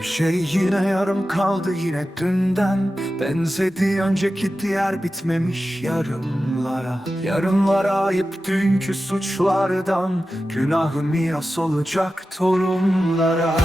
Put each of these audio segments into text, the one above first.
Her şey. Yine yarım kaldı yine dünden. Benzedi önceki diğer bitmemiş yarınlara Yarınlara ayıp dünkü suçlardan. Günahı miras olacak torunlara.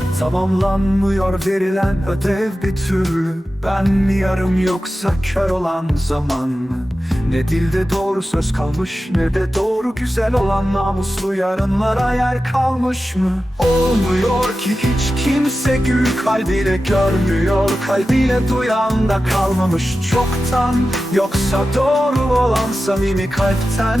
Tamamlanmıyor verilen ödev bir türlü. Ben mi yarım yoksa kör olan zaman mı? Ne dilde doğru söz kalmış ne de doğru güzel olan namuslu yarınlara yer kalmış mı? Olmuyor ki hiç kimse gül kalbiyle görmüyor Kalbiyle duyan da kalmamış çoktan Yoksa doğru olan samimi kalpten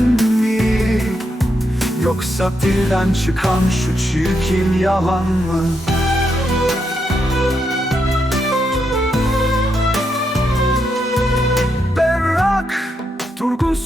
mi? Yoksa dilden çıkan şu çirkin yalan mı?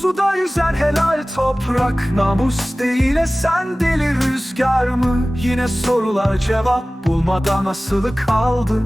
Suda yüzer helal toprak Namus değil sen deli rüzgar mı? Yine sorular cevap bulmadan asılı kaldı.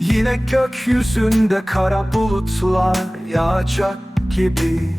Yine gökyüzünde kara bulutlar yağacak gibi.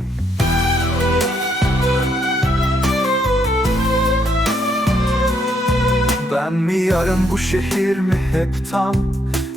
Ben mi yarın bu şehir mi hep tam?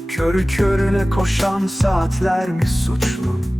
Körü körüne koşan saatler mi suçlu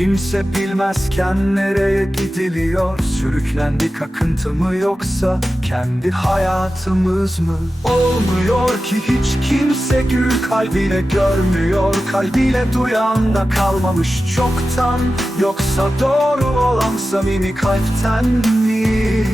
Kimse bilmezken nereye gidiliyor. Sürüklendik akıntı mı yoksa kendi hayatımız mı? Olmuyor ki hiç kimse gül kalbiyle görmüyor. Kalbiyle duyan da kalmamış çoktan. Yoksa doğru olan samimi kalpten mi?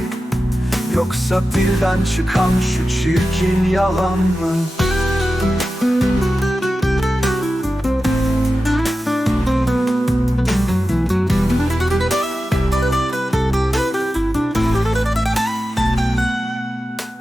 Yoksa dilden çıkan şu çirkin yalan mı?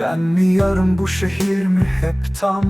Ben mi yarın bu şehir mi? Hep tam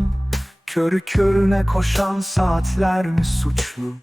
Körü körüne koşan saatler mi suçlu?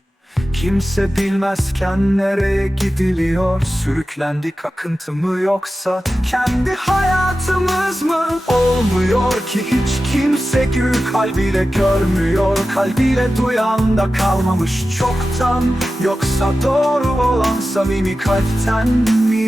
Kimse bilmezken nereye gidiliyor? Sürüklendik akıntı mı yoksa Kendi hayatımız mı? Olmuyor ki hiç kimse gül kalbiyle görmüyor. Kalbiyle duyan da kalmamış çoktan. Yoksa doğru olan samimi kalpten mi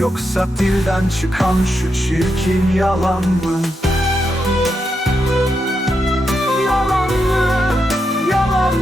Yoksa dilden çıkan şu çirkin yalan mı? Yalan mı? Yalan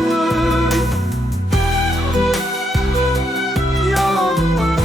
mı?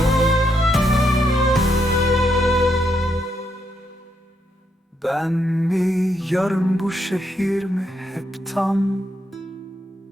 Ben mi yarın bu şehir mi hep tam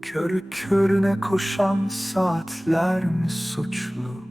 Körü körüne koşan saatler mi suçlu?